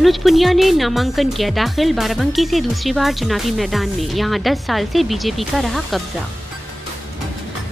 पुनिया ने नामांकन किया दाखिल, बाराबंकी से दूसरी बार चुनावी मैदान में, यहाँ 10 साल से बीजेपी का रहा कब्जा।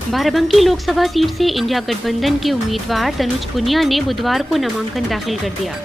बाराबंकी लोकसभा सीट से इंडिया गठबंधन के उम्मीदवार तनुज पुनिया ने बुधवार को नामांकन दाखिल कर दिया।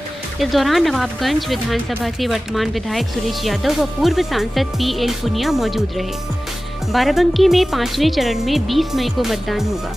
इस दौरान नवाबगंज विधानसभा से वर्तमान विधायक सुरेश यादव व पूर्व सांसद पी एल पुनिया मौजूद रहे। बाराबंकी में पाँचवें चरण में 20 मई को मतदान होगा।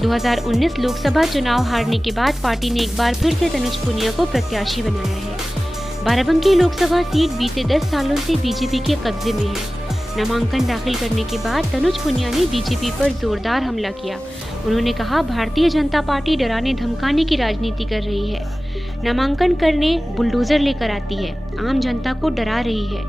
2019 लोकसभा चुनाव हारने के बाद पार्टी ने एक बार फिर से तनुज पुनिया को प्रत्याशी बनाया है। बाराबंकी लोकसभा सीट बीते 10 सालों से बीजेपी के कब्जे में है। नामांकन दाखिल करने के बाद तनुज पुनिया ने बीजेपी पर जोरदार हमला किया। उन्होंने कहा, भारतीय जनता पार्टी डराने धमकाने की राजनीति कर रही है। नामांकन करने बुलडोजर लेकर आती है। आम जनता को डरा रही है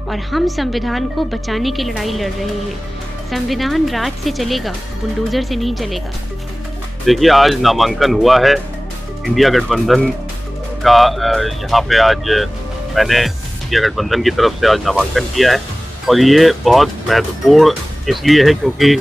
और हम संविधान को बचाने की लड़ाई लड़ रहे हैं। संविधान राज से चलेगा, बुलडोजर से नहीं चलेगा। देखिए, आज नामांकन हुआ है। इंडिया गठबंधन का यहाँ पे आज मैंने इंडिया गठबंधन की तरफ़ से आज नामांकन किया है। और ये बहुत महत्वपूर्ण इसलिए है क्योंकि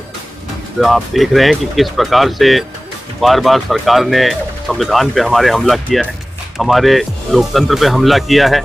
आप देख रहे हैं कि किस प्रकार से बार बार सरकार ने संविधान पे हमारे हमला किया है, हमारे लोकतंत्र पे हमला किया है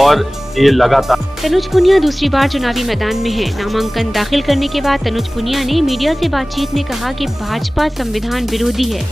और ये लगातार तनुज पुनिया दूसरी बार चुनावी मैदान में है। नामांकन दाखिल करने के बाद तनुज पुनिया ने मीडिया से बातचीत में कहा कि भाजपा संविधान विरोधी है।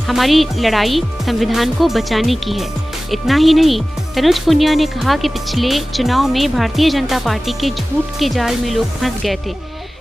हमारी लड़ाई संविधान को बचाने की है। इतना ही नहीं, तनुज पुनिया ने कहा कि पिछले चुनाव में भारतीय जनता पार्टी के झूठ के जाल में लोग फंस गए थे।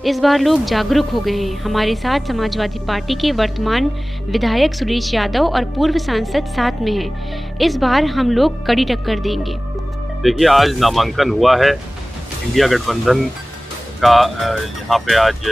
इस बार लोग जागरूक हो गए हैं। हमारे साथ समाजवादी पार्टी के वर्तमान विधायक सुरेश यादव और पूर्व सांसद साथ में हैं। इस बार हम लोग कड़ी टक्कर देंगे। देखिए, आज नामांकन हुआ है। इंडिया गठबंधन का यहाँ पे आज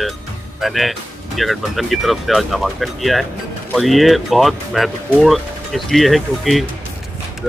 मैंने इंडिया गठबंधन की तरफ़ से आज नामांकन किया है। और ये बहुत महत्वपूर्ण इसलिए है क्योंकि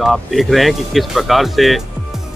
आप देख रहे हैं कि किस प्रकार से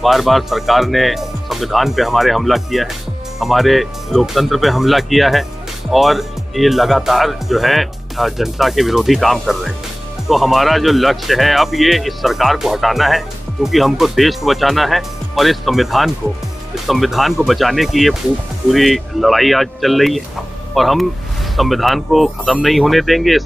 बार बार सरकार ने संविधान पे हमारे हमला किया है, हमारे लोकतंत्र पे हमला किया है और ये लगातार जो है जनता के विरोधी काम कर रहे हैं। तो हमारा जो लक्ष्य है, अब ये इस सरकार को हटाना है। क्योंकि हमको देश को बचाना है और इस संविधान को इस संविधान को बचाने की ये पूरी लड़ाई आज चल रही है और हम संविधान को खत्म नहीं होने देंगे इस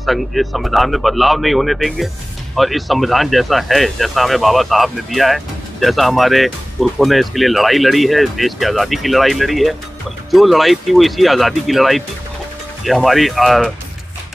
संविधान में बदलाव नहीं होने देंगे और इस संविधान जैसा है जैसा हमें बाबा साहब ने दिया है जैसा हमारे पुरखों ने इसके लिए लड़ाई लड़ी है देश की आज़ादी की लड़ाई लड़ी है और जो लड़ाई थी वो इसी आज़ादी की लड़ाई थी। ये हमारी आ,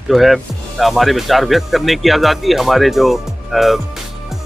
जो है हमारे विचार व्यक्त करने की आज़ादी हमारे जो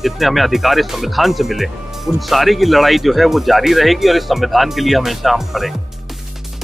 जितने हमें अधिकार इस संविधान से मिले हैं उन सारी की लड़ाई जो है वो जारी रहेगी और इस संविधान के लिए हमेशा हम खड़े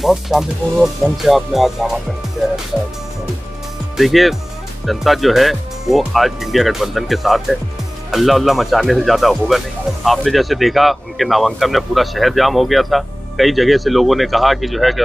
बहुत शांतिपूर्वक ढंग से आपने आज नामांकन किया है देखिए जनता जो है वो आज इंडिया गठबंधन के साथ है। अल्लाह अल्लाह मचाने से ज़्यादा होगा नहीं। आपने जैसे देखा उनके नामांकन में पूरा शहर जाम हो गया था। कई जगह से लोगों ने कहा कि जो है कि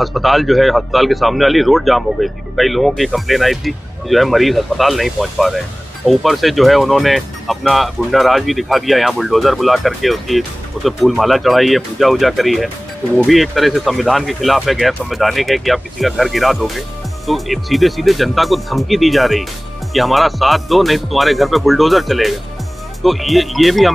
अस्पताल जो है अस्पताल के सामने वाली रोड जाम हो गई थी। तो कई लोगों की कंप्लेन आई थी कि जो है मरीज़ अस्पताल नहीं पहुँच पा रहे हैं। ऊपर से जो है उन्होंने अपना गुंडा राज भी दिखा दिया, यहाँ बुलडोजर बुला करके उसकी उसे फूल माला चढ़ाई है पूजा वूजा करी है। तो वो भी एक तरह से संविधान के खिलाफ है गैर संवैधानिक है कि आप किसी का घर गिरा दोगे। तो सीधे सीधे जनता को धमकी दी जा रही है कि हमारा साथ दो, नहीं तो तुम्हारे घर पे बुलडोजर चलेगा। तो ये ये भी हम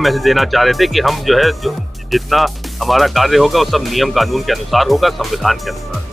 मैसेज देना चाह रहे थे कि हम जो है, जो जितना हमारा कार्य होगा, वो सब नियम कानून के अनुसार होगा, संविधान के अनुसार।